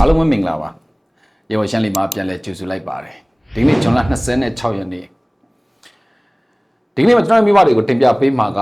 အားလုံးပဲမင်္ဂလာပါရေဝရှမ်းလီမှာပြန်လဲကြိုဆိုလိုက်ပါတယ်ဒီနေ့ဇွန်လ26ရက်နေ့ဒီနေ့မှာကျွန်တော်မိဘတွေကိုတင်ပြပေးမှာက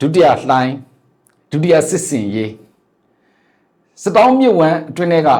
ဒုတိယလှိုင်းဒုတိယစစ်စင်ရေးစတောင်းမြစ်ဝမ်းအတွင်းထဲက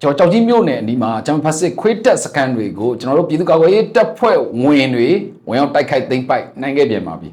ကျော်ကြောက်ကြီးမြို့နယ်အနီးမှာဂျမ်ဖတ်စစ်ခွေးတက်စကန်တွေကိုကျွန်တော်တို့ပြည်သူ့ကာကွယ်ရေးတပ်ဖွဲ့ဝင်တွေဝင်ရောက်တိုက်ခိုက်သိမ်းပိုက်နိုင်ခဲ့ပြန်ပါပြီ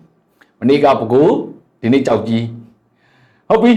မနေ့ကပကိုးဒီနေ့ကြောက်ကြီးဟုတ်ပြီ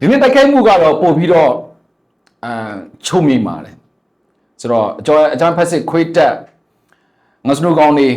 ဒီနေ့တိုက်ခိုက်မှုကတော့ပို့ပြီးတော့အမ်ချုံမိပါတယ်ဆိုတော့အကျော်အဂျမ်ဖတ်စစ်ခွေးတက်ငစနူကောင်တွေ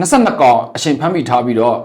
22ကောင်အရှင်ဖမ်းမိထားပြီးတော့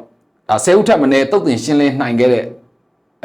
ဒါဆဲဥထက်မနေတုတ်တင်ရှင်းလင်းနိုင်ခဲ့တဲ့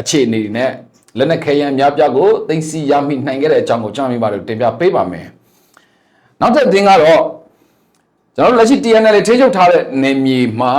အခြေအနေတွေနဲ့လက်နက်ခဲယမ်းများပြားကိုသိမ်းဆည်းရမိနိုင်ခဲ့တဲ့အကြောင်းကိုကျွန်တော်မိပါတယ်တင်ပြပေးပါမယ်။နောက်တစ်သင်ကတော့ကျွန်တော်တို့လက်ရှိ TNL ထိချုပ်ထားတဲ့နေမြေမှာ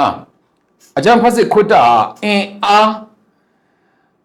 အကြံဖတ်စစ်ခွတ်တာအင်အား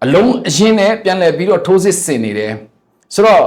အလုံးအရင်နဲ့ပြန်လည်ပြီးတော့ထိုးစစ်ဆင်နေတယ်။ဆိုတော့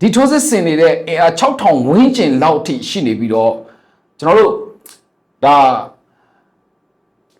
ဒီထိုးစစ်ဆင်နေတဲ့အင်အား6000ဝန်းကျင်လောက်ထိရှိနေပြီးတော့ကျွန်တော်တို့ဒါ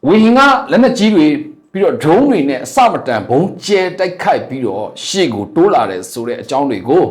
ဝီဟင်ကလက်နက်ကြီးတွေပြီးတော့ drone တွေနဲ့အစမတန်ဘုံကျဲတိုက်ခိုက်ပြီးတော့ရှေ့ကိုတိုးလာတယ်ဆိုတဲ့အကြောင်းတွေကို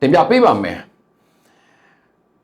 တင်ပြပေးပါမယ်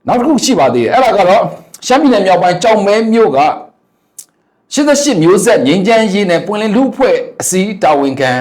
နောက်တစ်ခုရှိပါသေးတယ်အဲ့ဒါကတော့ရှမ်းပြည်နယ်မြောက်ပိုင်းကြောင်မဲမြို့က 88မျိုးဆက်ငင်းချမ်းရေးနဲ့ပွင့်လင်းလူဖွဲ့အစည်းတာဝန်ခံ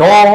ဒေါ်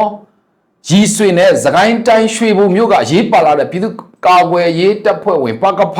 ရီဆွေနဲ့သခိုင်းတိုင်းရွှေဘုံမြို့ကရေးပါလာတဲ့ပြည်သူ့ကာကွယ်ရေးတပ်ဖွဲ့ဝင်ပကဖ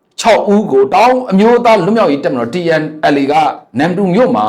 6ဦးကိုတောင်းအမျိုးသားလွတ်မြောက်ရေးတပ်မတော် TNL ကနမ်တူမြို့မှာ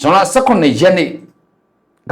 ဇွန်လ18ရက်နေ့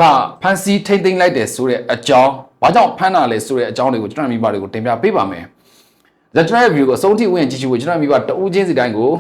ကဖမ်းဆီးထိမ့်သိမ်းလိုက်တယ်ဆိုတဲ့အကြောင်းဘာကြောင့်ဖမ်းတာလဲဆိုတဲ့အကြောင်းတွေကိုကျွန်တော်မိဘတွေကိုတင်ပြပေးပါမယ်။ The Travel View ကိုအဆုံးထိဝင်ကြည့်ရှုဖို့ကျွန်တော်မိဘတဦးချင်းစီတိုင်းကို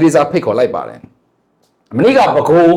လေးစားဖိတ်ခေါ်လိုက်ပါတယ်။ မနေ့ကပကိုး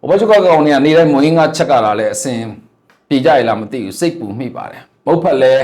ဟိုဘက်ချုပ်ကောင်နေကနေတိုင်းမွေးငါချက်ကြတာလဲအစင်ပြေကြရလားမသိဘူးစိတ်ပူမိပါတယ်။မဟုတ်ဖက်လဲ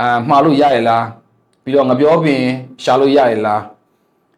အာမှားလို့ရရလားပြီးတော့ငပြောပင်ရှာလို့ရရလား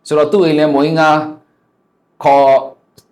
ဆိုတော့သူ့အိမ်လဲမွေးငါခေါ်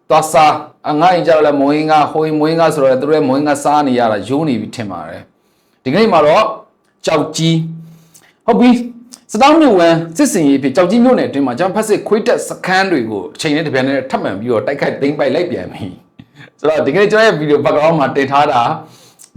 သွားစားအငါရင်ကြတော့လဲမွေးငါဟိုရင်မွေးငါဆိုတော့သူတို့ရဲ့မွေးငါစားနေရတာယိုးနေပြီထင်ပါတယ်ဒီကနေ့မှာတော့ကြောက်ကြီးဟုတ်ပြီ စတောင်းမြို့ဝမ်းစစ်စင်ရေးဖြစ်ကြောက်ကြီးမြို့နယ်အတွင်းမှာဂျမ်ဖက်စစ်ခွေးတက်စခန်းတွေကိုအချိန်နဲ့တပြိုင်နက်တည်းထပ်မံပြီးတော့တိုက်ခိုက်သိမ်းပိုက်လိုက်ပြန်ပြီဆိုတော့ဒီကနေ့ကျွန်တော်ရဲ့ဗီဒီယို background မှာတင်ထားတာ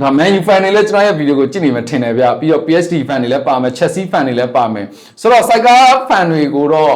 ဒါ Man U fan တွေလည်းကျွန်တော်ရဲ့ဗီဒီယိုကိုကြည့်နေမှထင်တယ်ဗျပြီးတော့ PSD fan တွေလည်းပါမယ် Chelsea fan တွေလည်းပါမယ်ဆိုတော့ Cycle fan တွေကိုတော့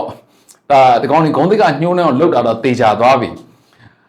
ဒါဒီကောင်းဒီဂုံးတိကညှိုးနေအောင်လောက်တာတော့တေချာသွားပြီ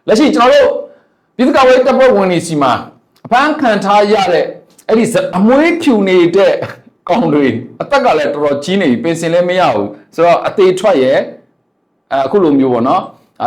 လက်ရှိကျွန်တော်တို့ပြည်သူ့ကာကွယ်ရေးတပ်ဖွဲ့ဝင်တွေစီမှာအဖမ်းခံထားရတဲ့အဲ့ဒီအမွေးဖြူနေတဲ့ ကောင်တွေအသက်ကလည်းတော်တော်ကြီးနေပြီပင်စင်လည်းမရဘူးဆိုတော့အသေးထွက်ရဲ့အခုလိုမျိုးပေါ့နော်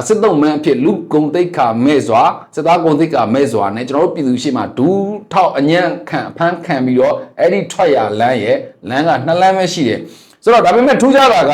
စစ်တုံးမန်းအဖြစ်လူကုံသိက္ခာမဲ့စွာစစ်သားကုံသိက္ခာမဲ့စွာနဲ့ကျွန်တော်တို့ပြည်သူရှိမှဒူးထောက်အညံ့ခံအဖမ်းခံပြီးတော့အဲ့ဒီထွက်ရလမ်းရဲ့လမ်းကနှစ်လမ်းပဲရှိတယ်ဆိုတော့ဒါပေမဲ့ထူးခြားတာက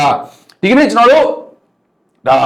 ဒီကနေ့ကျွန်တော်တို့ဒါ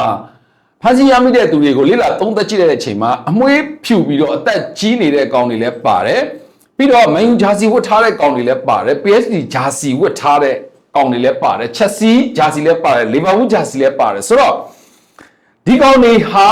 ဖမ်းဆီးရမိတဲ့သူတွေကိုလေးလာသုံးသက်ကြည့်တဲ့အချိန်မှာအမွေးဖြူပြီးတော့အသက်ကြီးနေတဲ့ကောင်တွေလည်းပါတယ် ပြီးတော့မန်ယူဂျာစီဝတ်ထားတဲ့ကောင်တွေလည်းပါတယ် PSG ဂျာစီဝတ်ထားတဲ့ကောင်တွေလည်းပါတယ်ချက်စီဂျာစီလည်းပါတယ်လီဗာပူးဂျာစီလည်းပါတယ်ဆိုတော့ဒီကောင်တွေဟာ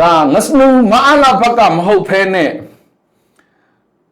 ဒါငစနူမအားလာဘက်ကမဟုတ်ဖဲနဲ့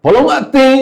ဘလုံးအသင်း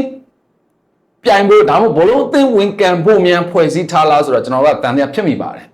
ပြိုင်ဖို့ဒါမှမဟုတ်ဘလုံးအသင်းဝင်ကန်ဖို့မြန်ဖွဲ့စည်းထားလားဆိုတော့ကျွန်တော်ကတန်တရားဖြစ်မိပါတယ်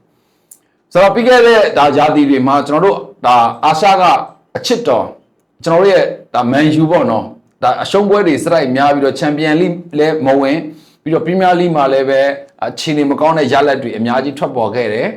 ဆိုတော့ပြီးခဲ့တဲ့ဒါဂျာတီတွေမှာကျွန်တော်တို့ဒါအာရှကအချစ်တော်ကျွန်တော်တို့ရဲ့ဒါမန်ယူပေါ့နော် ဒါအရှုံးပွဲတွေစရိုက်များပြီးတော့ချန်ပီယံလိလည်းမဝင်ပြီးတော့ပရီးမီးယားလိမှာလည်းပဲအခြေအနေမကောင်းတဲ့ရလဒ်တွေအများကြီးထွက်ပေါ်ခဲ့တယ်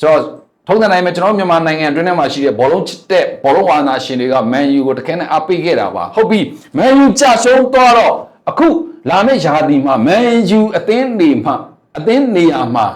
ဆိုတော့ထုံးတဲ့နိုင်မှာကျွန်တော်မြန်မာနိုင်ငံအတွင်းထဲမှာရှိတဲ့ဘောလုံးချစ်တဲ့ဘောလုံးဝါနာရှင်တွေကမန်ယူကိုတခဲနဲ့အားပေးခဲ့တာပါဟုတ်ပြီမန်ယူကြရှုံးသွားတော့အခုလာမယ့်ရာသီမှာမန်ယူအသင်းနေမှာအသင်းနေရာမှာ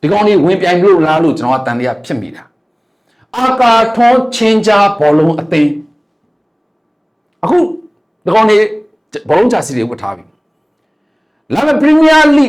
ဒီကောင်လေးဝင်ပြိုင်လို့လားလို့ကျွန်တော်ကတန်တရားဖြစ်မိတာအာကာထွန်းချင်းကြားဘောလုံးအသင်းအခု ဒီကောင်လေးဘောလုံးဂျာစီတွေဝတ်ထားပြီလာမယ့်ပရီးမီးယားလိ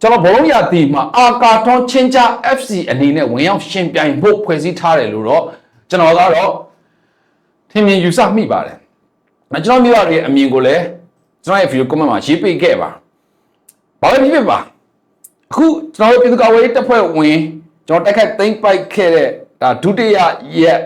ကျွန်တော်ဘောလုံးရတီမှာအာကာထွန်းချင်းကြား FC အနေနဲ့ဝင်ရောက်ရှင်ပြိုင်ဖို့ဖွဲ့စည်းထားတယ်လို့တော့ကျွန်တော်ကတော့ထင်မြင်ယူဆမိပါတယ်။ကျွန်တော်မျိုးရရဲ့အမြင်ကိုလည်းကျွန်တော်ရဲ့ video comment မှာရေးပေးခဲ့ပါ။ဘာပဲဖြစ်ဖြစ်ပါအခုကျွန်တော်တို့ပြည်သူ့ကာကွယ်ရေးတပ်ဖွဲ့ဝင်ကျွန်တော်တက်ခတ်သိမ်းပိုက်ခဲ့တဲ့ဒါဒုတိယရက်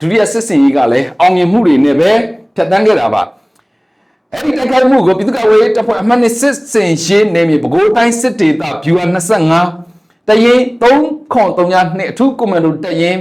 ဒုတိယစစ်စင်ရေးကလည်းအောင်မြင်မှုတွေနဲ့ပဲဖြတ်တန်းခဲ့တာပါ အဲ့ဒီတက်ခတ်မှုကိုပြည်သူ့ကာကွယ်ရေးတပ်ဖွဲ့အမှတ်နှစ်စစ်စင်ရေးနေမြေပဲခူးတိုင်းစစ်ဒေသ viewer 25တရင်3ခွန်3ညနှစ်အထူးကွန်မန်ဒိုတရင်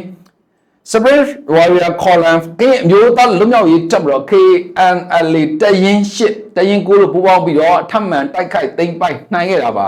Spring Warrior Column ကင်းအမျိုးသားလွတ်မြောက်ရေးတပ်မတော် KNL တရင်ရှစ်တရင်ကိုလို့ပူးပေါင်းပြီးတော့ထပ်မံတိုက်ခိုက်သိမ်းပိုက်နိုင်ခဲ့တာပါ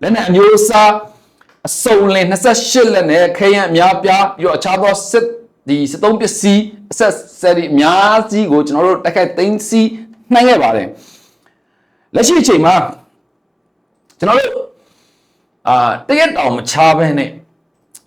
လက်နက်အမျိုးအစားအစုံလင်28လက်နဲ့ခရမ်းအများပြားပြီးတော့အခြားသောစစ်ဒီစစ်သုံးပစ္စည်းအဆက်ဆယ်ဒီအများကြီးကိုကျွန်တော်တို့တိုက်ခိုက်သိမ်းဆီး နိုင်ခဲ့ပါတယ်လက်ရှိအချိန်မှာကျွန်တော်တို့အာတရက်တောင်မချဘဲနဲ့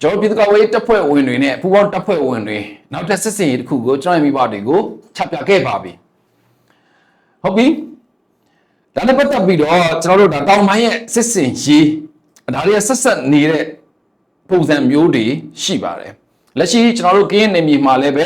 ကျွန်တော်ပြည်သူ့ကာကွယ်ရေးတပ်ဖွဲ့ဝင်တွေနဲ့ပူးပေါင်းတပ်ဖွဲ့ဝင်တွေနောက်ထပ်စစ်စင်ရေးတစ်ခုကိုကျွန်တော်ရဲ့မိဘတွေကိုချပြခဲ့ပါပြီဟုတ်ပြီဒါနဲ့ပတ်သက်ပြီးတော့ကျွန်တော်တို့ဒါတောင်ပိုင်းရဲ့စစ်စင်ရေးဒါတွေဆက်ဆက်နေတဲ့ပုံစံမျိုးတွေရှိပါတယ်လက်ရှိကျွန်တော်တို့ကင်းနေမြေမှာလည်းပဲ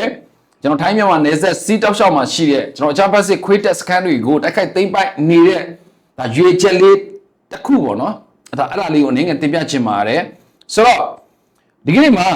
ကျွန်တော်ထိုင်းမြန်မာနယ်စပ်စီးတောက်လျှောက်မှာရှိတဲ့ကျွန်တော်အချမ်းဖက်စစ်ခွေးတက်စခန်းတွေကိုတိုက်ခိုက်သိမ်းပိုက်နေတဲ့ဒါရွေချက်လေးတစ်ခုပေါ့နော်အဲ့ဒါအဲ့ဒါလေးကိုအနေငယ်တင်ပြချင်ပါတယ်ဆိုတော့ဒီကနေ့မှာ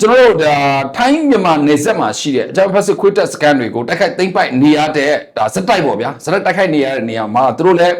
ကျွန်တော်တို့ဒါထိုင်းမြန်မာနယ်စပ်မှာရှိတဲ့အချမ်းဖက်စစ်ခွေးတက်စခန်းတွေကိုတိုက်ခိုက်သိမ်းပိုက်နေရတဲ့ဒါစက်တိုက်ပေါ့ဗျာစက်တိုက်တိုက်ခိုက်နေရတဲ့နေရာမှာသူတို့လည်း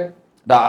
ဒါ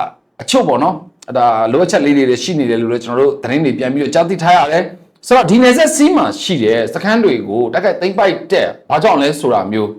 အချုပ်ပေါ့နော်ဒါလိုအပ်ချက်လေးတွေရှိနေတယ်လို့လည်းကျွန်တော်တို့သတင်းတွေပြန်ပြီးတော့ကြားသိထားရတယ် ဆိုတော့ဒီနယ်စပ်စီးမှာရှိတဲ့စခန်းတွေကိုတိုက်ခိုက်သိမ်းပိုက်တဲ့ဘာကြောင့်လဲဆိုတာမျိုး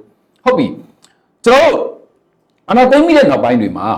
ဟုတ်ပြီကျွန်တော်တို့အနာသိမ်းပြီးတဲ့နောက်ပိုင်းတွေမှာ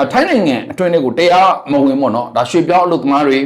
အထိုင်းနိုင်ငံအတွင်းတွေကိုတရားမဝင်ပေါ့နော်ဒါရွှေပြောင်းအလုပ်သမားတွေ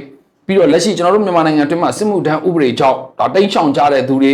ပြီးတော့လက်ရှိကျွန်တော်တို့မြန်မာနိုင်ငံအတွင်းမှာစစ်မှုထမ်းဥပဒေကြောင့်ဒါတိန့်ချောင်ကြတဲ့သူတွေ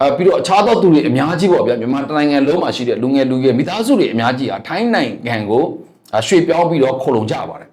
အဲပြီးတော့အခြားသောသူတွေအများကြီးပေါ့ဗျာမြန်မာတိုင်းနိုင်ငံလုံးမှာရှိတဲ့လူငယ်လူငယ်မိသားစုတွေအများကြီးဟာထိုင်းနိုင်ငံကိုရွှေပြောင်းပြီးတော့ခိုလုံကြပါတယ်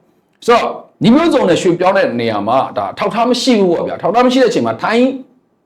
ဆိုတော့ ဒီမျိုးစုံနဲ့ရွှေပြောင်းတဲ့နေရာမှာဒါထောက်ထားမရှိဘူးပေါ့ဗျာထောက်ထားမရှိတဲ့အချိန်မှာထိုင်း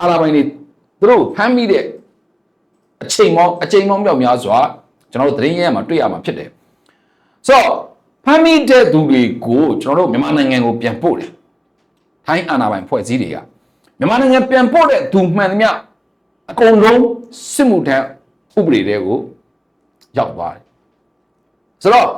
အာဏာပိုင်တွေသူတို့ဖမ်းမိတဲ့အချိန်မောင်းအချိန်မောင်းမြောက်များစွာကျွန်တော်တို့သတင်းရရမှာတွေ့ရမှာဖြစ်တယ်ဆိုတော့ဖမ်းမိတဲ့သူတွေကိုကျွန်တော်တို့မြန်မာနိုင်ငံကိုပြန်ပို့တယ်ထိုင်းအာဏာပိုင်ဖွဲ့စည်းတွေကမြန်မာနိုင်ငံပြန်ပို့တဲ့သူမှန်သမျှအကုန်လုံးစစ်မှုထမ်းဥပဒေတွေကိုရောက်သွားတယ်ဆိုတော့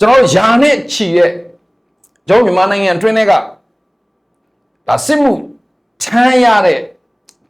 ကျွန်တော်တို့ယာနဲ့ချီတဲ့ကျွန်တော်မြန်မာနိုင်ငံအတွင်းထဲကဒါစစ်မှုထမ်းရတဲ့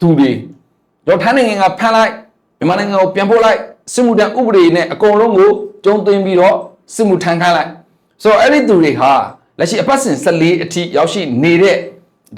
သူတွေတော့ထိုင်းနိုင်ငံကဖမ်းလိုက်မြန်မာနိုင်ငံကိုပြန်ပို့လိုက်စစ်မှုထမ်းဥပဒေနဲ့အကုန်လုံးကိုကျုံသိမ်းပြီးတော့စစ်မှုထမ်းခိုင်းလိုက်ဆိုတော့အဲ့ဒီသူတွေဟာလက်ရှိအပတ်စဉ်14အထိရောက်ရှိနေတဲ့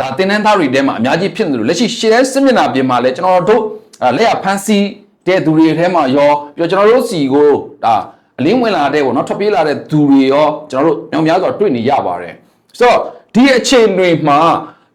ဒါတင်နန်းသားတွေထဲမှာအများကြီးဖြစ်နေတယ်လို့လက်ရှိရှေ့တန်းစစ်မျက်နှာပြင်မှာလည်းကျွန်တော်တို့အာလက်ရဖမ်းဆီးတဲ့သူတွေထဲမှာရောပြီးတော့ကျွန်တော်တို့စီကိုဒါ အလင်းဝင်လာတဲ့ပေါ့နော်ထွက်ပြေးလာတဲ့သူတွေရောကျွန်တော်တို့မြောင်များစွာတွေ့နေရပါတယ်ဆိုတော့ဒီအခြေအနေမှာ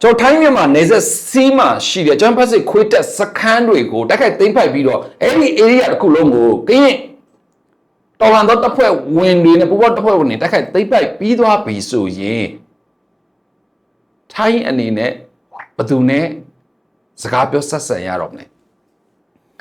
ကျွန်တော်ထိုင်းမြန်မာနေဆက်စီးမှာရှိတဲ့ကျန်းဖက်စစ်ခွေးတက်စခန်းတွေကိုတိုက်ခိုက်သိမ်းပိုက်ပြီးတော့အဲ့ဒီ area တစ်ခုလုံးကိုကရင်တော်လန်တော့တပ်ဖွဲ့ဝင်တွေနဲ့ပူပေါင်းတပ်ဖွဲ့ဝင်တွေတိုက်ခိုက်သိမ်းပိုက်ပြီးသွားပြီဆိုရင်ထိုင်းအနေနဲ့ဘယ်သူနဲ့စကားပြောဆက်ဆံရတော့မလဲ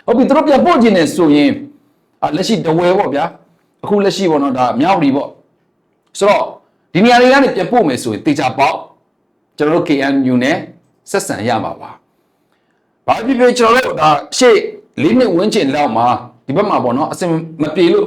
ဟုတ်ပြီသူတို့ပြန်ပို့ခြင်းနဲ့ဆိုရင်အာလက်ရှိတဝဲပေါ့ဗျာ အခုလက်ရှိပေါ့နော်ဒါမြောက်လီပေါ့ဆိုတော့ဒီနေရာတွေကနေပြန်ပို့မယ်ဆိုရင်တေချာပေါက်ကျွန်တော်တို့ KNU နဲ့ဆက်ဆံရမှာပါ။ဘာဖြစ်ဖြစ်ကျွန်တော်တို့ဒါရှေ့လေးနှစ်ဝန်းကျင်လောက်မှာဒီဘက်မှာပေါ့နော်အစင်မပြေလို့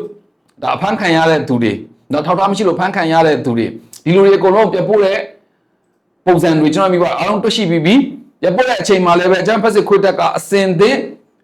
ဒါအဖမ်းခံရတဲ့သူတွေတော့ထောက်ထားမရှိလို့ဖမ်းခံရတဲ့သူတွေဒီလူတွေအကုန်လုံးပြန်ပို့တဲ့ပုံစံတွေကျွန်တော်မိဘအားလုံးတွေ့ရှိပြီးပြီပြန်ပို့တဲ့အချိန်မှာလည်းပဲအကြမ်းဖက်စစ်ခွေးတက်ကအစင်သင်း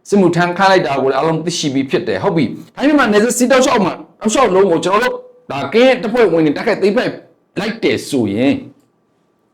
စစ်မှုထမ်းခိုင်းလိုက်တာကိုလည်းအားလုံးသိရှိပြီးဖြစ်တယ်ဟုတ်ပြီ။အဲဒီမှာနေစစီတောက်လျှောက်မှာ တောက်လျှောက်လုံးကိုကျွန်တော်တို့ဒါကင်းတစ်ဖွဲ့ဝင်နေတက်ခိုက်သိမ့်ပိုက်လိုက်တယ်ဆိုရင်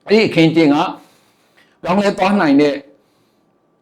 အဲ့ဒီအခင်းကျင်းကပြောင်းလဲသွားနိုင်တဲ့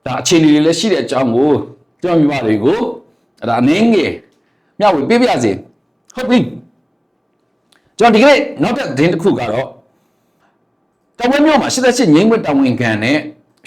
ဒါအခြေအနေတွေလည်းရှိတဲ့အကြောင်းကိုကျွန်တော်မိဘတွေကိုဒါအနည်းငယ်မျှဝေပေးပြစေဟုတ်ပြီကျွန်တော်ဒီကနေ့နောက်တဲ့သတင်းတစ်ခုကတော့တောင်ဝဲမြို့မှာ88ငိမ့်ဝတ်တောင်ဝင်ခံနဲ့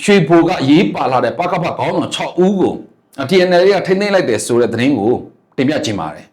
ရွှေဘိုကရေးပါလာတဲ့ပကပခေါင်းဆောင်6ဦးကို TNL ကထိမ့်သိမ့်လိုက်တယ်ဆိုတဲ့သတင်းကိုတင်ပြခြင်းပါတယ်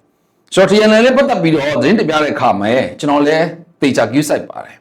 ဆိုတော့ TNL နဲ့ပတ်သက်ပြီးတော့သတင်းတင်ပြတဲ့အခါမှာကျွန်တော်လည်းတေချာ queue site ပါတယ်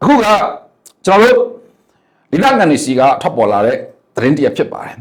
အခုကကျွန်တော်တို့ဒီလကန်နေစီကထောက်ပေါ်လာတဲ့သတင်းတရဖြစ်ပါတယ်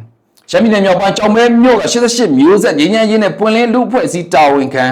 ရှမ်းပြည်နယ်မြောက်ပိုင်းကြောင်မဲမြို့က88မျိုးဆက်ငင်းငင်းရင်းနဲ့ပွင့်လင်းလူအဖွဲ့အစည်းတာဝန်ခံ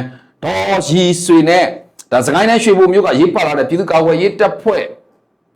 ဒေါ်ရီဆွေနဲ့ဒါစကိုင်းနဲ့ရွှေဘုံမြို့ကရေးပါလာတဲ့ပြည်သူ့ကာကွယ်ရေးတပ်ဖွဲ့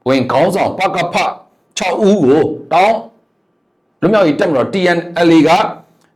ဝင်ခေါင်းဆောင်ပကဖ6ဦးကိုတောင်းလူမျိုးရေးတက်မတော် TNL က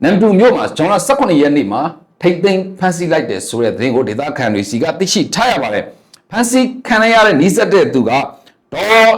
နမ်တူမြို့မှာဇွန်လ18ရက်နေ့မှာ ထိတ်သိမ်းဖမ်းဆီးလိုက်တယ်ဆိုတဲ့သတင်းကိုဒေသခံတွေစီကသိရှိထားရပါတယ်ဖမ်းဆီးခံရတဲ့နီးစပ်တဲ့သူကဒေါ်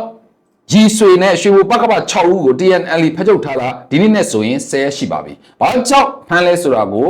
ဂျီဆွေနဲ့ရွှေဘိုပကပ6ဦးကို TNL ဖက်ထုတ်ထားတာဒီနေ့နဲ့ဆိုရင်10ရက်ရှိပါပြီ။ဘာကြောင့်ဖမ်းလဲဆိုတာကို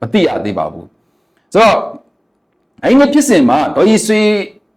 မသိရသေးပါဘူး။ဆိုတော့အဲ့ဒီဖြစ်စဉ်မှာဒေါ်ဂျီဆွေ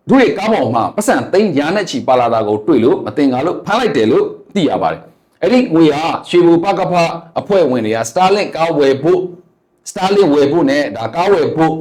တို့ရဲ့ကားပေါ်မှာပတ်စံသိန်းရာနဲ့ချီပါလာတာကိုတွေ့လို့မတင်ကားလို့ဖမ်းလိုက်တယ်လို့သိရပါတယ်အဲ့ဒီငွေဟာရွှေဘူပကဖအဖွဲ့ဝင်တွေက Starlink ကားဝယ်ဖို့ Starlink ဝယ်ဖို့နဲ့ဒါကားဝယ်ဖို့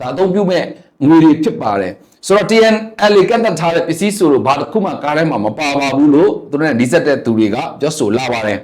ဒါအသုံးပြုမဲ့ငွေတွေဖြစ်ပါတယ်ဆိုတော့ TNL ကတ်တက်ထားတဲ့ပစ္စည်းဆိုလို့ဘာတစ်ခုမှကားထဲမှာမပါပါဘူးလို့သူတို့နဲ့ဒီဆက်တဲ့သူတွေကပြောဆိုလာပါတယ်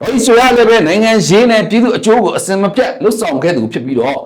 တော့ဒီဆိုရလည်းပဲနိုင်ငံရေးနဲ့ပြည်သူအကျိုးကိုအစင်မပြတ်လှုပ်ဆောင်ခဲ့သူဖြစ်ပြီးတော့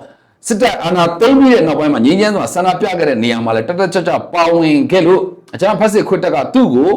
စစ်တပ်အာဏာသိမ်းပြီးတဲ့နောက်ပိုင်းမှာငြင်းချမ်းစွာဆန္ဒပြခဲ့တဲ့နေရာမှာလည်းတက်တက်ကြွကြွပါဝင်ခဲ့လို့အကြမ်းဖက်စစ်ခွတ်တက်ကသူ့ကို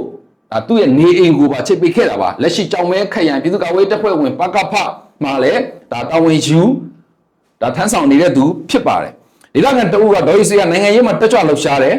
ဒါသူ့ရဲ့နေအိမ်ကိုပါချိတ်ပိတ်ခဲ့တာပါလက်ရှိကြောင်မဲခရိုင်ပြည်သူ့ကာကွယ်ရေးတပ်ဖွဲ့ဝင်ပကဖမှာလည်းဒါတာဝန်ယူဒါထမ်းဆောင်နေတဲ့သူဖြစ်ပါတယ်ဒေသခံတအုပ်ကဒေါ်ရီစီကနိုင်ငံရေးမှာတက်ကြွလှုပ်ရှားတယ်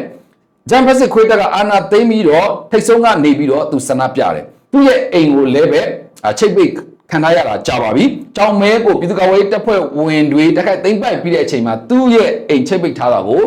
ဂျမ်ဖက်စစ်ခွေးတက်ကအာနာသိမ့်ပြီးတော့ထိတ်ဆုံးကနေပြီးတော့သူဆန္ဒပြတယ်သူ့ရဲ့အိမ်ကိုလည်းပဲအာချိတ်ပိတ်ခံထားရတာကြာပါပြီ။ကြောင်မဲကိုပြည်သူ့ကာကွယ်ရေးတပ်ဖွဲ့ဝင်တွေတက်ခိုက်သိမ့်ပိုက်ပြီးတဲ့အချိန်မှာသူ့ရဲ့အိမ်ချိတ်ပိတ်ထားတာကို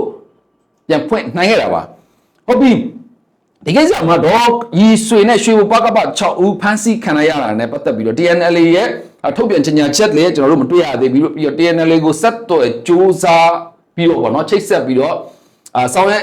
ပြန်ဖွင့်နိုင်ခဲ့တာပါ။ဟုတ်ပြီ။ ဒီကိစ္စမှာတော့ရီဆွေနဲ့ရွှေဘပကပ6ဦးဖမ်းဆီးခံရတာနဲ့ပတ်သက်ပြီးတော့ TNL ရဲ့ထုတ်ပြန်ကြေညာချက်လည်းကျွန်တော်တို့မတွေ့ရသေးဘူးပြီးတော့ TNL ကိုဆက်သွယ်စူးစမ်းပြီးတော့ဗောနော်ချိတ်ဆက်ပြီးတော့အာဆောင်ရဲ့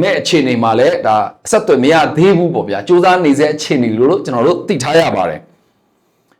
မဲ့အခြေအနေမှာလည်းဒါဆက်သွယ်မရသေးဘူးပေါ့ဗျာစူးစမ်းနေစေအခြေအနေလို့ကျွန်တော်တို့သိထားရပါတယ်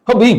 ဟုတ်ပြီ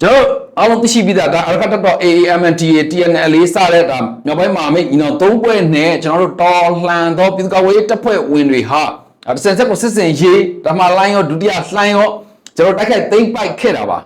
ကျွန်တော် အားလုံးသိရှိပြီးသားကအရကတတော့ AAMNTA TNL စတဲ့ဒါမြောက်ပိုင်းမှာမိတ်ညီနောင်၃ဘွဲ့နဲ့ကျွန်တော်တို့တော်လှန်သောပြည်သူ့ကာကွယ်ရေးတပ်ဖွဲ့ဝင်တွေဟာဒါစင်ဆက်ကိုစစ်စင်ရေးဓမ္မလိုင်းရောဒုတိယလှိုင်းရောကျွန်တော်တိုက်ခိုက်သိမ့်ပိုက်ခဲ့တာပါ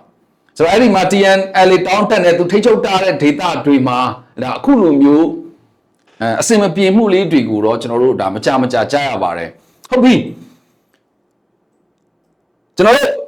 ဆိုတော့အဲ့ဒီမှာ TNL တောင်းတက်တဲ့သူထိချုပ်တာတဲ့ဒေတာတွေမှာဒါအခုလိုမျိုးအဲအစင်မပြေမှုလေးတွေကိုတော့ကျွန်တော်တို့ဒါမကြမကြကြားရပါတယ်ဟုတ်ပြီကျွန်တော်တို့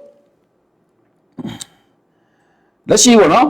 လက်ရှိပေါ့နော်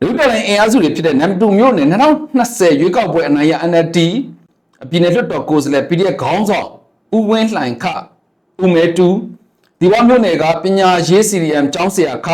လူတော်လိုင်းအင်အားစုတွေဖြစ်တဲ့နမ်တူမျိုးနဲ့2020ရွေးကောက်ပွဲအနိုင်ရ NLD ပြည်နယ်လွှတ်တော်ကိုယ်စားလှယ် PDF ခေါင်းဆောင်ဦးဝင်းလှိုင်ခဦးမဲတူဒီဝမျိုးနယ်ကပညာရေး CDM ကျောင်းဆရာခ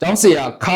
ကျောင်းဆရာခ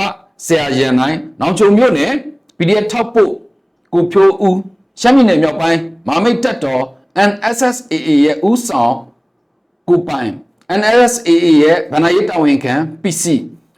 ဆရာရန်နိုင်နောင်ချုံမြို့နယ် PDF ထောက်ပို့ကိုဖြိုးဦးရှမ်းပြည်နယ်မြောက်ပိုင်းမာမိတ်တက်တော် NSSAA ရဲ့ဦးဆောင်ကိုပိုင် NSAA ရဲ့ဗဏ္ဍာရေးတာဝန်ခံ PC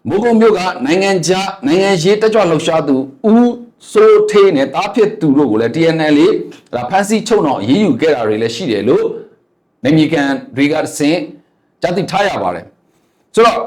မိုးကုံမြို့ကနိုင်ငံခြားနိုင်ငံရေးတက်ကြွလှုပ်ရှားသူဦးစိုးထေးနဲ့တားဖြစ်သူတို့ကိုလည်း TNL လေးဒါဖမ်းဆီးချုပ်တော့ရေးယူခဲ့တာတွေလည်းရှိတယ်လို့နေမီကန်တွေကစင်ကြားသိထားရပါတယ်ဆိုတော့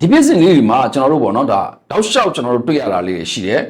ဒီပြည့်စင်လေးတွေမှာကျွန်တော်တို့ပေါ့နော်ဒါတောက်လျှောက်ကျွန်တော်တို့တွေ့ရတာလေးတွေရှိတယ်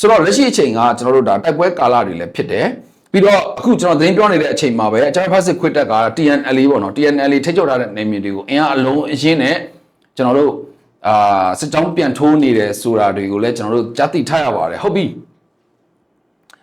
ဆိုတော့လက်ရှိအချိန်ကကျွန်တော်တို့ဒါတိုက်ပွဲကာလတွေလည်းဖြစ်တယ်ပြီးတော့အခုကျွန်တော်သတင်းပြောနေတဲ့အချိန်မှာပဲအကြမ်းဖက်စစ်ခွစ်တက်က TNL ပေါ့နော် TNL ထိချုပ်ထားတဲ့နေမြေတွေကိုအင်အားအလုံးအရင်းနဲ့ကျွန်တော်တို့ အာစစ်ကြောင်းပြန်ထိုးနေတယ်ဆိုတာတွေကိုလည်းကျွန်တော်တို့ကြားသိထားရပါတယ်ဟုတ်ပြီ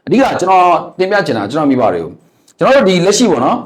အဓိကကျွန်တော်တင်ပြချင်တာကျွန်တော်မိပါတယ်ကျွန်တော်တို့ဒီလက်ရှိပေါ့နော်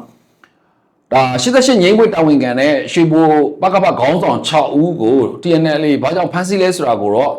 ဒါ88ငိမ့်ဝတ်တာဝန်ခံတဲ့ရွှေဘိုပကပခေါင်းဆောင်6ဦးကို TNL ဘာကြောင့်ဖမ်းဆီးလဲဆိုတာကိုတော့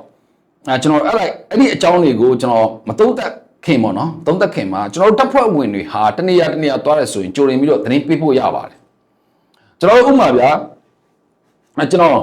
အဲကျွန်တော်အဲ့လိုက်အဲ့ဒီအကြောင်းတွေကိုကျွန်တော်မသုံးသပ်ခင်ပေါ့နော်သုံးသပ်ခင်မှာကျွန်တော်တို့တပ်ဖွဲ့ဝင်တွေဟာတနေရာတနေရာသွားတယ်ဆိုရင်ကြိုရင်ပြီးတော့သတင်းပေးဖို့ရပါတယ်ကျွန်တော်တို့ဥပမာဗျာအဲကျွန်တော်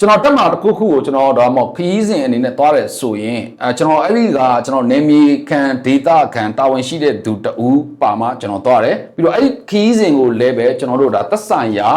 ကျွန်တော်တက်မှာတစ်ခုခုကိုကျွန်တော်တော့မဟုတ်ခရီးစဉ်အနေနဲ့သွားတယ်ဆိုရင်အဲကျွန်တော်အဲ့ဒီကကျွန်တော်နေမီခံဒေတာခံတာဝန်ရှိတဲ့သူတူပါမှကျွန်တော်သွားတယ်ပြီးတော့အဲ့ဒီခရီးစဉ်ကိုလည်းပဲကျွန်တော်တို့ဒါသက်ဆိုင်ရာ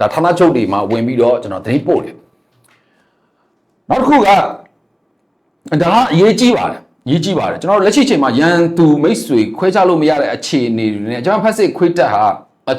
ဒါဌာနချုပ်တွေမှာဝင်ပြီးတော့ကျွန်တော်သတင်းပို့တယ်နောက်တစ်ခုကဒါကအရေးကြီးပါတယ်ရေးကြည့်ပါတယ်ကျွန်တော်လက်ရှိချိန်မှာရန်သူမိတ်ဆွေခွဲခြားလို့မရတဲ့အခြေအနေတွေနဲ့ကျွန်တော်ဖက်စစ်ခွေးတက်ဟာ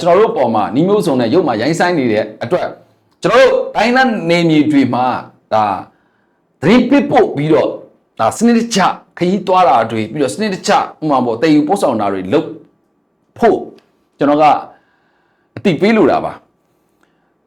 ကျွန်တော်တို့ပေါ်မှာနီးမျိုးစုံနဲ့ရုပ်မှာရိုင်းဆိုင်နေတဲ့အတွက် ကျွန်တော်တို့တိုင်းနဲ့နေမြေတွေမှာဒါသတိပစ်ပို့ပြီးတော့ဒါစနစ်တကျခရီးသွားတာတွေပြီးတော့စနစ်တကျဥမာပေါ့တည်ယူပို့ဆောင်တာတွေလုပ်ဖို့ကျွန်တော်ကအတိပေးလိုတာပါ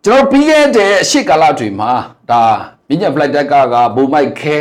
ကျွန်တော်ပြီးခဲ့တဲ့အရှိကာလတွေမှာဒါမြညက် flight deck ကဘိုမိုက်ခဲ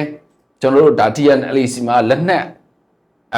ကျွန်တော်တို့ဒါ TNLC မှာလက်နက်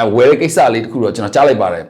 အဝယ်ကိစ္စလေးတခုတော့ကျွန်တော်ကြားလိုက်ပါတယ်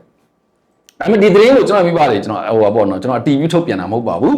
ဒါပေမဲ့ဒီသတင်းကိုကျွန်တော်မိပါတယ်ကျွန်တော်ဟိုပါပေါ့နော်ကျွန်တော် TV ထုတ်ပြန်တာမဟုတ်ပါဘူး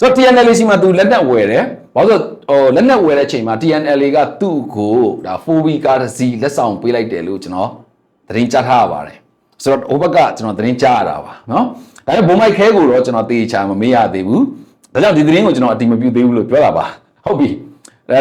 ဆိုတော့ TNL စီမှာသူလက်နက်ဝယ်တယ်ဘာလို့ဟိုလက်နက်ဝယ်တဲ့အချိန်မှာ TNL ကသူ့ကိုဒါ 4V ကားတစ်စီးလက်ဆောင်ပေးလိုက်တယ်လို့ကျွန်တော်သတင်းကြားထားရပါတယ်ဆိုတော့ဟိုဘက်ကကျွန်တော်သတင်းကြားရတာပါနော်ဒါပေမဲ့ဘုံမိုက်ခဲကိုတော့ကျွန်တော်တေချာမမေးရသေးဘူးဒါကြောင့်ဒီသတင်းကိုကျွန်တော်အတိမပြုသေးဘူးလို့ပြောတာပါဟုတ်ပြီ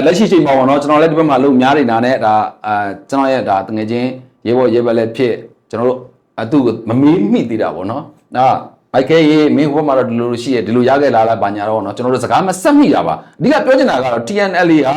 လက်ရှိချိန်မှာပေါ့နော်ကျွန်တော်လည်းဒီဘက်မှာလုံများနေတာနဲ့ဒါအာကျွန်တော်ရဲ့ဒါတငယ်ချင်းရေဘော်ရေဘက်လည်းဖြစ်ကျွန်တော်တို့အတူမမေးမိသေးတာပေါ့နော်ဒါ ဘိုက်ကဲရေးမင်းဟိုဘက်မှာတော့ဒီလိုလိုရှိရဒီလိုရခဲ့လာလားဘာညာတော့နော်ကျွန်တော်တို့စကားမဆက်မိတာပါအဓိကပြောချင်တာကတော့ TNL ဟာ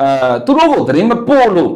အဲသူတို့ကိုသတင်းမပို့လို့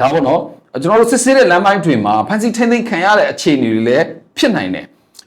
ဒါပေါ့နော်ကျွန်တော်တို့စစ်ဆေးတဲ့လမ်းပိုင်းတွေမှာဖန်စီထိမ့်သိမ်းခံရတဲ့အခြေအနေတွေလည်းဖြစ်နိုင်တယ်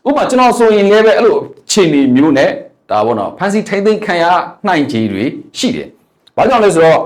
ဥပမာကျွန်တော်ဆိုရင်လည်းပဲအဲ့လိုအခြေအနေမျိုးနဲ့ဒါပေါ့နော်ဖန်စီထိမ့်သိမ်းခံရနိုင်ခြေတွေရှိတယ်ဘာကြောင့်လဲဆိုတော့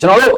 ကျွန်တော်တို့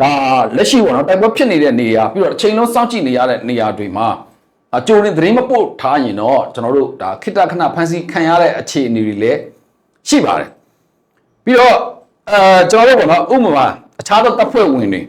ဒါလက်ရှိပေါ့နော်တိုက်ပွဲဖြစ်နေတဲ့နေရာပြီးတော့အချိန်လုံးစောင့်ကြည့်နေရတဲ့နေရာတွေမှာ အကြိုရင်သတင်းမပို့ထားရင်တော့ကျွန်တော်တို့ဒါခိတ္တခဏဖန်စီခံရတဲ့အခြေအနေတွေလည်းရှိပါတယ်ပြီးတော့အဲကျွန်တော်တို့ပေါ့နော်ဥပမာအခြားသောတပ်ဖွဲ့ဝင်တွေ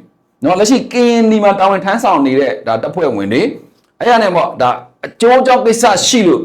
နော်လက်ရှိကင်းဒီမှာတာဝန်ထမ်းဆောင်နေတဲ့ဒါတပ်ဖွဲ့ဝင်တွေအဲ့ရနဲ့ပေါ့ဒါအကျိုးအကြောင်းကိစ္စရှိလို့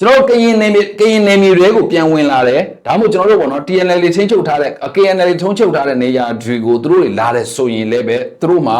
ကျွန်တော်တို့ကရင်နေမြေကရင်နေမြေတွေကိုပြန်ဝင်လာတယ်ဒါမှမဟုတ်ကျွန်တော်တို့ပေါ့နော် TNL ထိန်းချုပ်ထားတဲ့ KNL ထုံးချုပ်ထားတဲ့နေရာတွေကိုသူတို့တွေလာတဲ့ဆိုရင်လည်းပဲသူတို့မှာ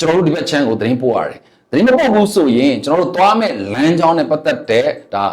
ကျွန်တော်တို့ဒီဘက်ချမ်းကိုသတင်းပို့ရတယ် သတင်းမပို့ဘူးဆိုရင်ကျွန်တော်တို့သွားမဲ့လမ်းကြောင်းနဲ့ပတ်သက်တဲ့ဒါ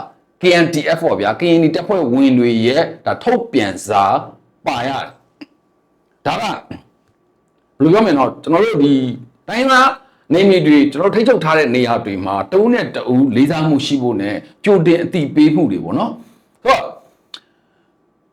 KNTF ပေါ့ဗျာ KND တပ်ဖွဲ့ဝင်တွေရဲ့ဒါထုတ်ပြန်စာပါရတယ်ဒါကဘယ်လိုပြောမလဲတော့ကျွန်တော်တို့ဒီတိုင်းသားနေမီတွေကျွန်တော်ထိတ်ချုပ်ထားတဲ့နေရာတွေမှာတဦးနဲ့တဦးလေးစားမှုရှိဖို့ ਨੇ ကြိုတင်အတိပေးမှုတွေပေါ့နော်ဆိုတော့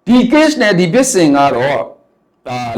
ဒီ case နဲ့ဒီဖြစ်စဉ်ကတော့ဒါ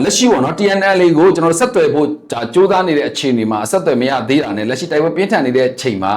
လက်ရှိပေါ့နော် TNL လေးကိုကျွန်တော်ဆက်သွယ်ဖို့ဒါစူးစမ်းနေတဲ့အခြေအနေမှာအဆက်အသွယ်မရသေးတာနဲ့လက်ရှိတိုက်ပွဲပြင်းထန်နေတဲ့အချိန်မှာ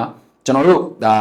ကျွန်တော်တို့ဒါ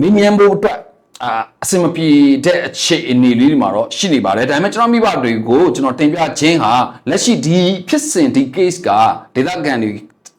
မင်းမြန်ဖို့အတွက်အာအစင်မပြေတဲ့အခြေအနေလေးတွေမှာတော့ရှိနေပါတယ်ဒါပေမဲ့ကျွန်တော်မိဘတွေကိုကျွန်တော်တင်ပြခြင်းဟာလက်ရှိဒီဖြစ်စဉ်ဒီ case ကဒေသခံတွေ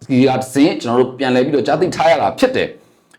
ဒီကတစ်စင်ကျွန်တော်တို့ပြန်လဲပြီးတော့ကြားသိထားရတာဖြစ်တယ်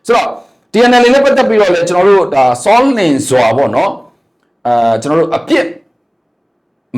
ဆိုတော့ TNL နဲ့ပတ်သက်ပြီးတော့လည်းကျွန်တော်တို့ဒါ solid စွာပေါ့နော်အာကျွန်တော်တို့အပြစ်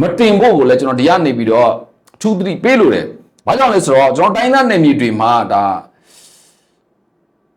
မတင်ဖို့ကိုလည်းကျွန်တော်ဒီကနေပြီးတော့အထူးသတိပေးလို့တယ်။ဘာကြောင့်လဲဆိုတော့ကျွန်တော်တိုင်းသားနယ်မြေတွေမှာဒါ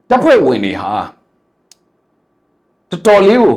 တပ်ဖွဲ့ဝင်တွေဟာတော်တော်လေးကို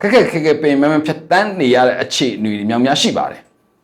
ခက်ခက်ခက်ခက်ပင်မမဖြတ်တန်းနေရတဲ့အခြေအနေတွေများများရှိပါတယ်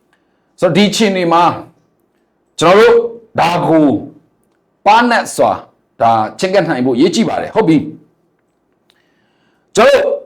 ။ဆိုတော့ဒီအခြေအနေမှာကျွန်တော်တို့ဒါကိုပါနတ်စွာဒါချက်ကပ်နိုင်ဖို့ရည်ကြည့်ပါတယ်ဟုတ်ပြီ။ကျွန်တော်တို့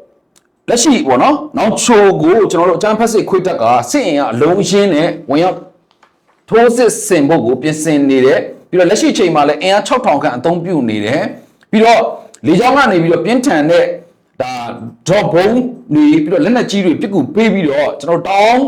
လက်ရှိပေါ့နော်နောက်ချိုကိုကျွန်တော်တို့အချမ်းဖက်စစ်ခွေးတက်ကစစ်ရင်ကအလုံးရှင်းနဲ့ဝင်ရောက်ထိုးစစ်ဆင်ဖို့ကိုပြင်ဆင်နေတယ်ပြီးတော့လက်ရှိချိန်မှာလည်းအင်အား6000ခန့်အသုံးပြုနေတယ်ပြီးတော့လေကြောင်းကနေပြီးတော့ပြင်းထန်တဲ့ဒါ drop bomb တွေပြီးတော့လက်နက်ကြီးတွေပစ်ကူပေးပြီးတော့ကျွန်တော်တောင်း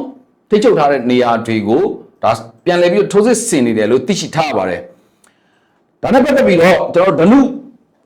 ထိချုပ်ထားတဲ့နေရာတွေကိုဒါပြန်လည်ပြီးတော့ထိုးစစ်ဆင်နေတယ်လို့သိရှိထားပါတယ်ဒါနဲ့ပတ်သက်ပြီးတော့ကျွန်တော်ဒနု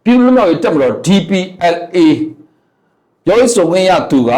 ပြည်လူမျိုးရေးတက်မလို့ DPLA ပြောရေးဆိုခွင့်ရသူက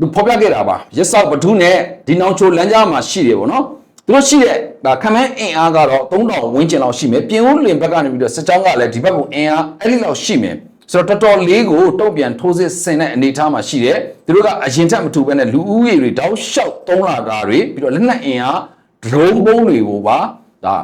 သူဖော်ပြခဲ့တာပါရက်စောက်ပထူးနဲ့ဒီနောင်ချိုလမ်းကြားမှာရှိတယ်ပေါ့နော်သူတို့ရှိတဲ့ဒါခမန်းအင်အားကတော့3000ဝန်းကျင်လောက်ရှိမယ်ပြင်ဦးလင်ဘက်ကနေပြီးတော့စစ်ကြောင်းကလည်းဒီဘက်ကိုအင်အားအဲ့ဒီလောက်ရှိမယ်ဆိုတော့တော်တော်လေးကိုတုံ့ပြန်ထိုးစစ်ဆင်တဲ့အနေအထားမှာရှိတယ်သူတို့ကအရင်ထက်မတူဘဲနဲ့လူဦးရေတွေတောက်လျှောက်သုံးလာတာတွေပြီးတော့လက်နက်အင်အားဒရုန်းပုံးတွေကိုပါဒါ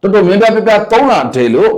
တော်တော်များများပြပြသုံးလာတယ်လို့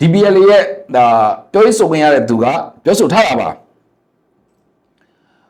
DBL ရဲ့ဒါပြောရေးဆိုခွင့်ရတဲ့သူကပြောဆိုထားတာပါ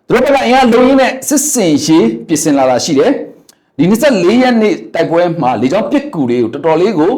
သူတို့ဘက်ကအင်အားလုံရင်းနဲ့စစ်စင်ရှိပြင်ဆင်လာတာရှိတယ်ဒီ24ရက်နေ့တိုက်ပွဲမှာလေကြောင်းပစ်ကူတွေကိုတော်တော်လေးကို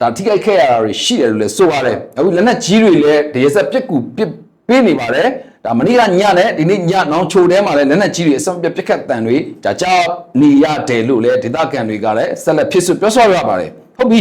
ဒါထိခိုက်ခဲ့ရတာတွေရှိတယ်လို့လည်းဆိုပါတယ်အခုလက်နက်ကြီးတွေလည်းဒီရက်ဆက်ပစ်ကူပစ်ပေးနေပါတယ်ဒါမနေ့ကညနဲ့ဒီနေ့ညနောင်ချိုထဲမှာလည်းလက်နက်ကြီးတွေအစမပြတ်ပစ်ခတ်တန်တွေဒါကြောက်နေရတယ်လို့လည်းဒေသခံတွေကလည်းဆက်လက်ဖြစ်ဆိုပြောဆိုရပါတယ်ဟုတ်ပြီ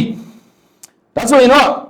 ဒါဆိုရင်တော့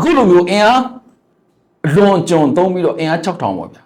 အခုလိုမျိုးအင်အားအလွန်ကြုံသုံးပြီးတော့အင်အား6000ပေါ့ဗျာ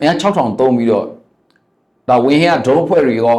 အင်အား6000သုံးပြီးတော့ဒါဝင်းဟဲကဒရုန်းဖွဲ့တွေရော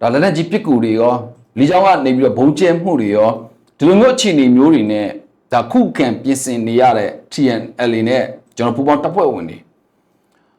ဒါလက်နက်ကြီးပစ်ကူတွေရောလီချောင်းကနေပြီးတော့ဘုံကျဲမှုတွေရောဒီလိုမျိုးအခြေအနေမျိုးတွေနဲ့ဒါခုခံပြင်ဆင်နေရတဲ့ TNL နဲ့ကျွန်တော်ပူပေါင်းတပ်ဖွဲ့ဝင်တွေ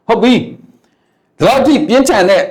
ဟုတ်ပြီဒီလောက်ထိပြင်းထန်တဲ့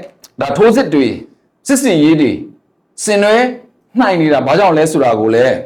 ဒါထိုးစစ်တွေစစ်စင်ရေးတွေစင်ရွဲနှိုင်နေတာဘာကြောင့်လဲဆိုတာကိုလည်း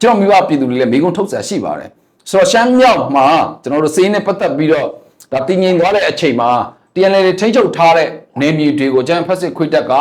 ကျွန်တော်မိဘပြည်သူတွေလည်းမိကုံထုတ်ဆက်ရှိပါတယ်ဆိုတော့ရှမ်းမြောက်မှာကျွန်တော်တို့စေးနဲ့ပတ်သက်ပြီးတော့ဒါတည်ငြိမ်သွားတဲ့အချိန်မှာ TNL တွေထိန်းချုပ်ထားတဲ့နေမြေတွေကိုကျန်းဖက်စစ်ခွေးတက်က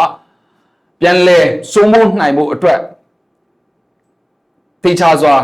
ပြန်လဲစိုးမိုးနိုင်ဖို့အတွက်တေချာစွာ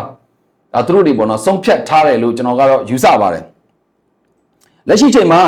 ဒါသူတို့တွေပေါ့နော်ဆုံးဖြတ်ထားတယ်လို့ကျွန်တော်ကတော့ယူဆပါတယ်လက်ရှိချိန်မှာ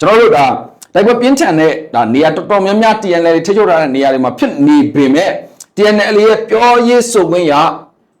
ကျွန်တော်တို့ဒါတိုက်ပွဲပြင်းထန်တဲ့ဒါနေရာတော်တော်များများ TNL တွေထိချုပ်ထားတဲ့နေရာတွေမှာဖြစ်နေပေမဲ့ TNL ရဲ့ပြောရေးဆိုခွင့်ရ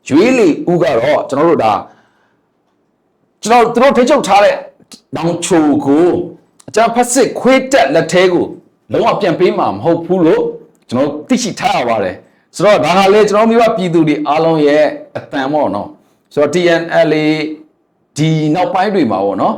ရွေးလီဦးကတော့ကျွန်တော်တို့ဒါကျွန်တော်တို့ထိချုပ်ထားတဲ့နောင်ချိုကိုအကြမ်းဖက်စစ်ခွေးတက်လက်သေးကိုလုံးဝပြန်ပေးမှာမဟုတ်ဘူးလို့ကျွန်တော်သိရှိထားရပါတယ်ဆိုတော့ဒါဟာလေကျွန်တော်မျိုးပြည်သူတွေအားလုံးရဲ့အတန်ပေါ့နော်ဆိုတော့ TNL ဒီနောက်ပိုင်းတွေမှာပေါ့နော်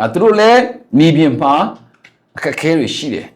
အဲသူတို့လည်းမြေပြင်မှာအခက်အခဲတွေရှိတယ်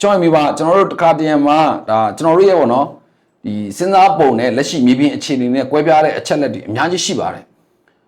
ကျွန်တော်မိပါကျွန်တော်တို့တခါတရံမှာဒါကျွန်တော်တို့ရဲ့ပေါ့နော် ဒီစဉ်းစားပုံနဲ့လက်ရှိမြေပြင်အခြေအနေနဲ့ကွဲပြားတဲ့အချက်လက်တွေအများကြီးရှိပါတယ်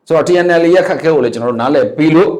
ဆိုတော့ TNL ရဲ့ခက်ခဲကိုလည်းကျွန်တော်တို့နားလည်ပြီးလို့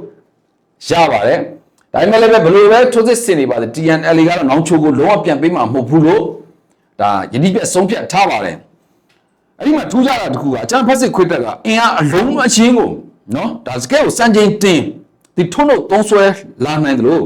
ရပါတယ်ဒါပေမဲ့လည်းပဲဘယ်လိုပဲထိုးစစ်ဆင်နေပါစေ TNL ကတော့နောင်ချိုကိုလုံးဝပြန်ပေးမှာမဟုတ်ဘူးလို့ဒါယတိပြတ်ဆုံးဖြတ်ထားပါတယ်အဲ့ဒီမှာထူးခြားတာတစ်ခုကအချမ်းဖက်စစ်ခွေတက်ကအင်အားအလုံးအချင်းကိုနော်ဒါစကဲကိုစံချိန်တင်ဒီထုံးလို့သုံးဆွဲလာနိုင်တယ်လို့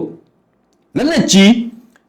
လက်လက်ကြီး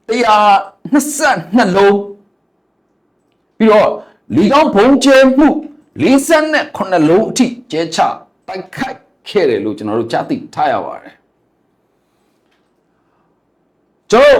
122လုံး ပြီးတော့လီကောင်းဘုံကျဲမှု58လုံးအထိကျဲချတိုက်ခိုက်ခဲ့တယ်လို့ကျွန်တော်တို့ကြားသိထားရပါတယ်ကျွန်တော်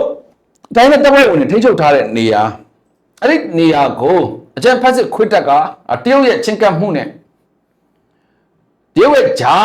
တိုင်းနဲ့တပ်ဖွဲ့ဝင်တွေထိန်းချုပ်ထားတဲ့နေရာအဲ့ဒီနေရာကိုအကြံဖက်စစ်ခွတ်တက်ကတရုတ်ရဲ့ချင်းကပ်မှုနဲ့တရုတ်ရဲ့ဂျာ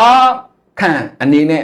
ခံအနေနဲ့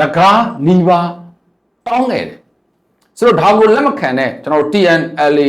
လကားနီးပါတောင်းခဲ့တယ်ဆိုတော့ဒါကိုလက်မခံတဲ့ကျွန်တော်တို့ TNLA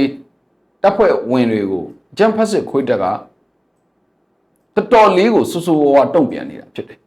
တပ်ဖွဲ့ဝင်တွေကိုဂျမ်ဖက်စစ်ခွေးတက်ကတော်တော်လေးကိုဆူဆူဝါဝါတုံ့ပြန်နေတာဖြစ်တယ်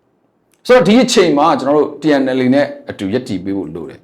ဆိုတော့ဒီအချိန်မှာကျွန်တော်တို့ TNLA နဲ့အတူရက်တည်ပေးဖို့လိုတယ်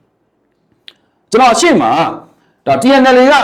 ကျွန်တော်အရှိမဒါ TNLA က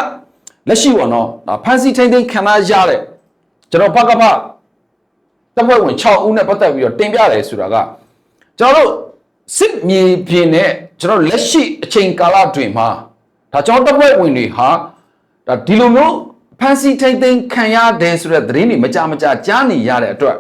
လက်ရှိပေါ့နော်ဒါဖန်စီထိန်ထိန်ခံရရတဲ့ကျွန်တော်ဘကဖတပ်ဖွဲ့ဝင်6ဦးနဲ့ပတ်သက်ပြီးတော့တင်ပြတယ်ဆိုတာကကျွန်တော်တို့စစ်မြေပြင်နဲ့ကျွန်တော်လက်ရှိအချိန်ကာလတွင်မှာဒါကျွန်တော်တပ်ဖွဲ့ဝင်တွေဟာ ဒါဒီလိုမျိုးဖန်စီထိန်သိမ်းခံရတယ်ဆိုတဲ့သတင်းတွေမကြမကြကြားနေရတဲ့အတွက်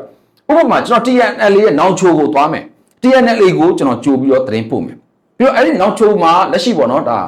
ဥပမာကျွန်တော် TNL ရဲ့နောင်ချိုကိုသွားမယ် TNL ကိုကျွန်တော်ကြိုပြီးတော့သတင်းပို့မယ်ပြီးတော့အဲ့ဒီနောင်ချိုမှာလက်ရှိပေါ့နော်ဒါ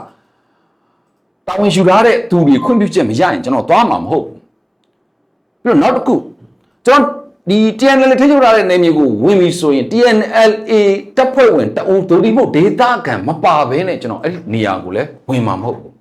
တာဝန်ယူထားတဲ့သူတွေခွင့်ပြုချက်မရရင်ကျွန်တော်သွားမှာမဟုတ်ဘူးပြီးတော့နောက်တစ်ခုကျွန်တော်ဒီ TNL ထိချုပ်ထားတဲ့နေမျိုးကိုဝင်ပြီဆိုရင် TNLA တပ်ဖွဲ့ဝင်တအုပ်ဒိုဒီမို့ဒေတာခံမပါဘဲနဲ့ကျွန်တော်အဲ့ဒီနေရာကိုလည်းဝင်မှာမဟုတ်ဘူး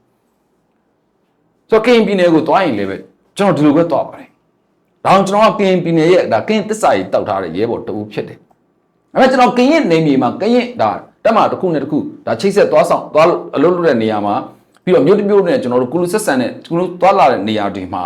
ဆိုတော့ကရင်ပြည်နယ်ကိုသွားရင်လည်းပဲကျွန်တော်ဒီလိုပဲသွားပါတယ်။ဒါကြောင့်ကျွန်တော်ကကရင်ပြည်နယ်ရဲ့ဒါကရင်တစ္ဆာကြီးတောက်ထားတဲ့ရဲဘော်တူဖြစ်တယ်။အဲ့ဒါကျွန်တော်ကရင်နေမြေမှာကရင်ဒါတက်မှာတစ်ခုနဲ့တစ်ခုဒါချိတ်ဆက်သွားဆောင်သွားအလုပ်လုပ်တဲ့နေရာမှာပြီးတော့မြို့တစ်မြို့နဲ့ကျွန်တော်တို့ကုလူဆက်ဆန်တဲ့ကုလူသွားလာတဲ့နေရာတွေမှာ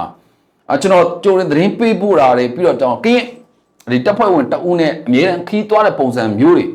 အကျွန်တော်ကြိုတဲ့သတင်းပေးပို့တာတွေပြီးတော့ကျွန်တော်ကရင်ဒီတပ်ဖွဲ့ဝင်တအုပ်နဲ့အမြဲတမ်းခီးသွားတဲ့ပုံစံမျိုးတွေ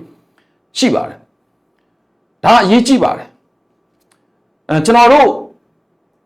ရှိပါတယ်။ဒါအရေးကြီးပါတယ်။အဲကျွန်တော်တို့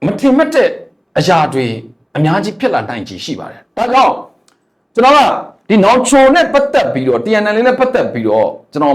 မထင်မှတ်တဲ့အရာတွေအများကြီးဖြစ်လာနိုင်ကြီးရှိပါတယ်။ဒါကြောင့်ကျွန်တော်ကဒီနောက်ချိုနဲ့ပတ်သက်ပြီးတော့ TNL နဲ့ပတ်သက်ပြီးတော့ကျွန်တော်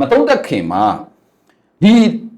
မသုံးသက်ခင်မှာဒီ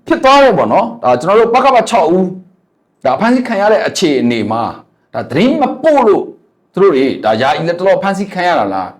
ဖြစ်သွားတော့ဗောနော်ဒါကျွန်တော်တို့ပကပ6ဦးဒါဖန်ဆီးခံရတဲ့အခြေအနေမှာဒါသတင်းမပို့လို့သူတို့တွေဒါယာအီလက်တော်ဖန်ဆီးခံရတာလား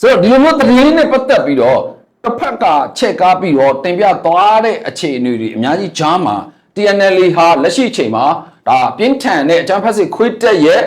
ဆိုတော့ဒီလိုမျိုးသတင်းနဲ့ပတ်သက်ပြီးတော့တစ်ဖက်ကချက်ကားပြီးတော့တင်ပြသွားတဲ့အခြေအနေတွေအများကြီးကြားမှာ TNL ဟာလက်ရှိအချိန်မှာဒါပြင်းထန်တဲ့အကြမ်းဖက်စစ်ခွေးတက်ရဲ့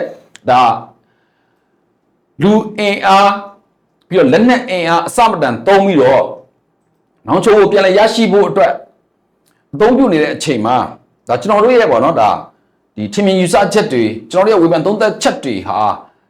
ဒါလူအင်အားပြီးတော့လက်နက်အင်အားအစမတန်သုံးပြီးတော့နောင်ချိုကိုပြန်လည်ရရှိဖို့အတွက်အသုံးပြုနေတဲ့အချိန်မှာဒါကျွန်တော်တို့ရဲ့ပေါ့နော်ဒါဒီထင်မြင်ယူဆချက်တွေကျွန်တော်တို့ရဲ့ဝေဖန်သုံးသပ်ချက်တွေဟာ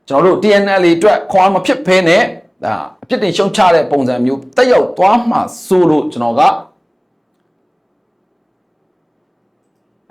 ကျွန်တော်တို့ TNL အတွက်ခွန်အားမဖြစ်ဖဲနဲ့ဒါအပြစ်တင်ရှုံချတဲ့ပုံစံမျိုးတက်ရောက်သွားမှဆိုလို့ကျွန်တော်က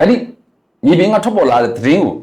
အဲ့ဒီမြေပြင်ကထွက်ပေါ်လာတဲ့သတင်းကို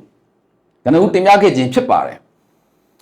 ကနဦးတင်ပြခဲ့ခြင်းဖြစ်ပါတယ်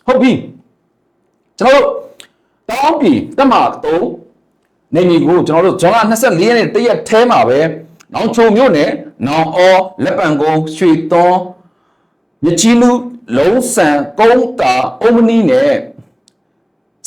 ဟုတ်ပြီကျွန်တော်တို့တောင်းပြီတက်မှာတော့နေမီကိုကျွန်တော်တို့ဇွန်လ24ရက်နေ့တရက်ထဲမှာပဲနောင်ချုံမြို့နယ်နောင်အောလက်ပံကုန်းရွှေသွန်းမြချီလူလုံးဆန်ကုန်းတာအုံမနီနဲ့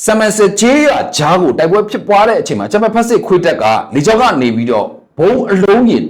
ဆမန်စချေးရဂျားကိုတိုက်ပွဲဖြစ်ပွားတဲ့အချိန်မှာဂျမဖက်စစ်ခွေးတက်ကလေကြောင်းကနေပြီးတော့ ဘုံအလုံးကြီး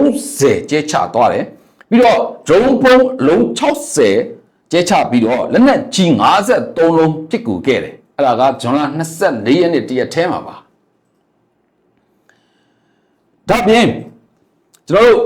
130ကျဲချသွားတယ်ပြီးတော့ဒရုန်းဘုံအလုံး60ကျဲချပြီးတော့လက်နက်ကြီး53လုံးပစ်ကူခဲ့တယ်အဲ့ဒါကဇွန်လ24ရက်နေ့တရက်ထဲမှာပါဒါပြင်ကျွန်တော်တို့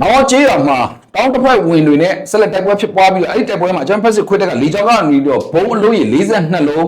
နောက်ကျေးရမှာတောင်းတစ်ဖက်ဝင်တွေနဲ့ဆက်လက်တိုက်ပွဲဖြစ်ပွားပြီးတော့အဲ့ဒီတိုက်ပွဲမှာဂျမ်ဖက်စစ်ခွေးတက်ကလေကြောင်းကနေပြီးတော့ဘုံအလုံးကြီး42လုံး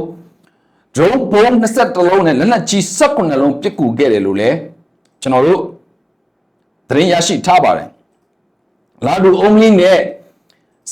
drone ဘုံ21လုံးနဲ့လက်နက်ကြီး19လုံးပစ်ကူခဲ့တယ်လို့လည်းကျွန်တော်တို့သတင်းရရှိထားပါတယ်လာဒူအုံးလင်းနဲ့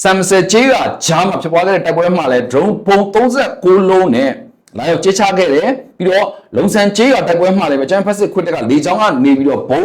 ဆမ်ဆယ်ကျေးကဂျားမှာဖြစ်ပွားခဲ့တဲ့တိုက်ပွဲမှာလည်း drone ဘုံ39လုံးနဲ့လာရောက်ကြေးချခဲ့တယ်ပြီးတော့လုံဆန်ကျေးရတိုက်ပွဲမှာလည်းပဲကျန်ဖက်စစ်ခွတ်တက်ကလေချောင်းကနေပြီးတော့ဘုံ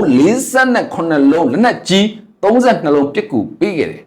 48လုံးလက်နက်ကြီး32လုံးပစ်ကူပေးခဲ့တယ်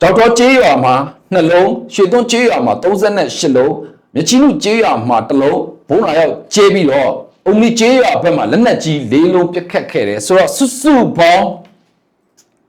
ဒေါက်တာကျေးရွာမှာ 2လုံးရွှေသွန်းကျေးရွာမှာ38လုံးမြချီနုကျေးရွာမှာ1လုံးဘုံလာရောက်ကျေးပြီးတော့အုံလီကျေးရွာဘက်မှာလက်နက်ကြီး၄လုံးပစ်ခတ်ခဲ့တယ်ဆိုတော့စုစုပေါင်း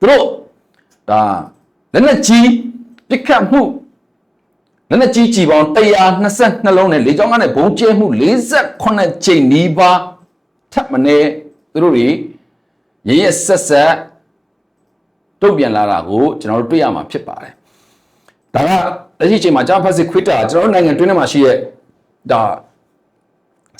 ဒသူတို့ဒါလက်နက်ကြီးပစ်ခတ်မှုလက်နက်ကြီးကြီးပေါင်း122လုံးနဲ့လေကြောင်းကနေဘုံကျဲမှု48ချိန်နီးပါးထပ်မနေသူတို့တွေရရဆက်ဆက်တုတ်ပြန်လာတာကိုကျွန်တော်တို့တွေ့ရမှာဖြစ်ပါတယ် ဒါကလက်ရှိချိန်မှာဂျာဖတ်စစ်ခွစ်တာကျွန်တော်တို့နိုင်ငံတွင်းထဲမှာရှိရဲ့ဒါ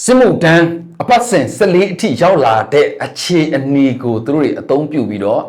စစ်မှုတန်းအပတ်စဉ်14အထိရောက်လာတဲ့အခြေအနေကိုသူတို့တွေအသုံးပြုပြီးတော့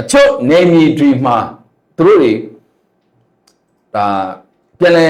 အချို့နေမီတွေမှာသူတို့တွေဒါပြန်လဲ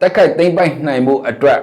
တက်ခိုက်သိမ့်ပိုက်နိုင်မှုအတွက်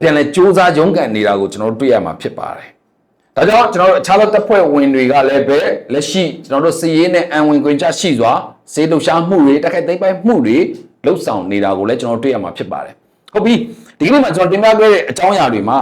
ပြန်လဲစူးစမ်းရုန်းကန်နေတာကိုကျွန်တော်တို့တွေ့ရမှာဖြစ်ပါတယ်။ဒါကြောင့်ကျွန်တော်တို့အခြားသောတပ်ဖွဲ့ဝင်တွေကလည်းပဲလက်ရှိကျွန်တော်တို့စီရေးနဲ့အံဝင်ခွင့်ချရှိစွာစေတုရှားမှုတွေတက်ခိုက်သိမ့်ပိုက်မှုတွေလှုပ်ဆောင်နေတာကိုလည်းကျွန်တော်တို့တွေ့ရမှာဖြစ်ပါတယ်။ဟုတ်ပြီဒီကနေ့မှာကျွန်တော်တင်ပြပေးတဲ့အကြောင်းအရာတွေမှာ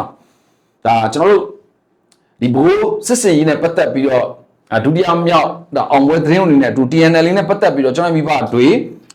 ဒါကျွန်တော်တို့ဒီဘိုးစစ်စင်ရေးနဲ့ပတ်သက်ပြီးတော့အာဒုတိယမြောက်ဒါအောင်ပွဲသတင်းအနေနဲ့အတူ TNL လေးနဲ့ပတ်သက်ပြီးတော့ကျွန်တော်မိဘတွေ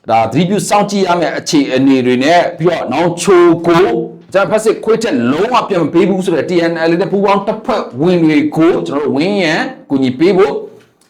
ဒါသတိပြုစောင့်ကြည့်ရမယ့်အခြေအနေတွေနဲ့ပြီးတော့နောင်ချိုကိုကျွန်တော်ဖက်စစ်ခွေးချက်လုံးဝပြန်မပေးဘူးဆိုတဲ့ TNL လေးနဲ့ပူးပေါင်းတစ်ဖက်ဝင်တွေကိုကျွန်တော်တို့ဝင်းရန်ကူညီပေးဖို့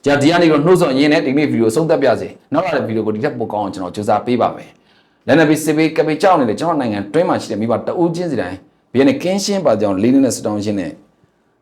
။ကြာဒီကနေတော့နှုတ်ဆော်ရင်းနဲ့ဒီနေ့ဗီဒီယိုဆုံးသက်ပြစေ။နောက်လာတဲ့ဗီဒီယိုကိုဒီထက်ပိုကောင်းအောင်ကျွန်တော်ကြိုးစားပေးပါမယ်။လက်နက်ပြီးစစ်ပေးကပေးကြောက်နေတဲ့ကျွန်တော်နိုင်ငံတွင်းမှာရှိတဲ့မိဘတအူးချင်းစီတိုင်းဘီရနဲ့ကင်းရှင်းပါကြောင်းလေးလေးနဲ့စတောင်းရှင်းနဲ့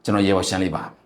ကျွန်တော်ရေဝရှမ်းလေးပါ။